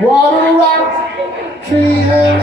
Water rock, tree and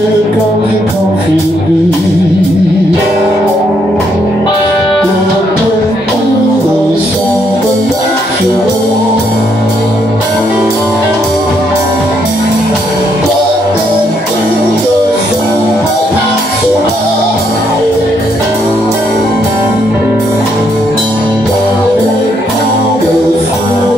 się, kocham, coffee.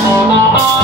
Oh, oh, oh.